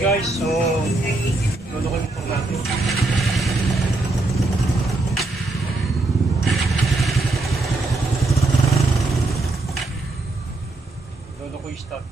guys, so lolo ko yung motor natin. Lolo ko yung start.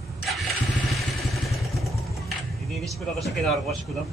Ininis ko lang kasi kinarwash ko lang.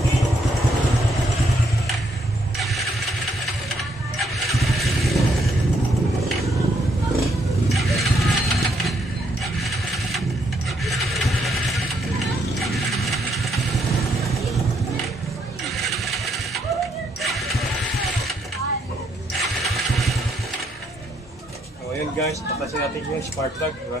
Guys, patasin natin yung spark plug. Diba?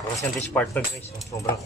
Patasin natin spark plug guys. So, sobrang.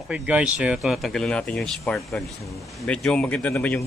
Okay guys, ito natanggalan natin yung spark plug. So, medyo maganda naman yung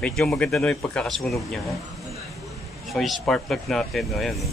medyo maganda naman yung pagkakasunog niya. So yung spark plug natin, oh, ayan eh.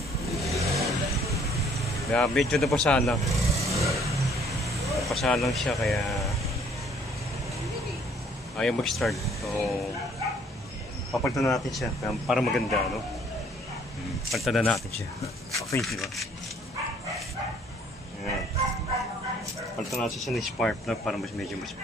Na medyo napasa lang. Napasa lang siya kaya ayaw mag-start. So, papalitan na natin siya para- maganda, no? Palitan na natin siya. Okay, di ba? Ayan. Palitan natin siya ng spark plug para mas medyo mas...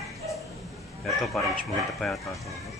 Ito, para mas maganda pa yata ito. No?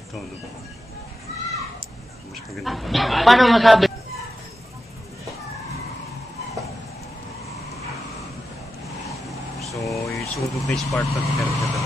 Ito, no? Mas maganda pa. Paano masabi? So, yung sunog na spark plug meron na ito.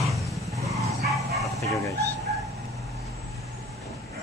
Nakita nyo guys.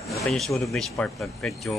Nakita nyo yung sunog na spark plug. Medyo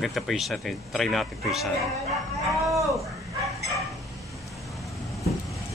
maganda pa yung sa atin. Try natin pa yung sa atin.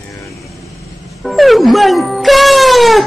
Ayan. Oh my God!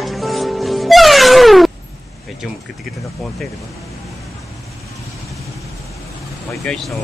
Wow! Medyo magkita-kita na konti, di ba? Okay guys, so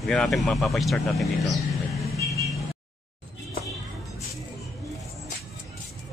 hindi natin mapapastart natin dito.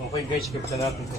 Okay guys, kapitan natin to.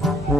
Ow!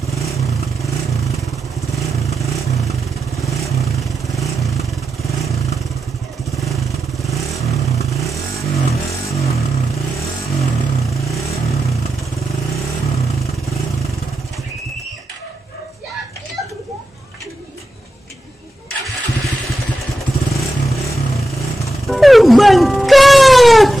Oh my God!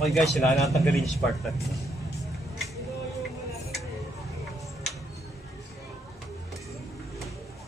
Okay guys, sila natanggalin yung spark plug.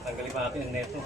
Tanggalin natin ang neto.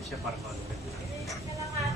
Tanggalin natin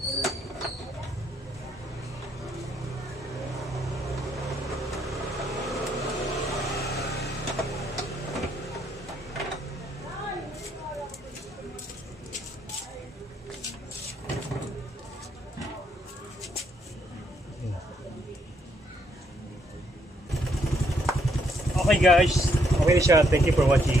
Okay guys, okay na siya. Thank you for watching.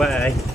Bye-bye.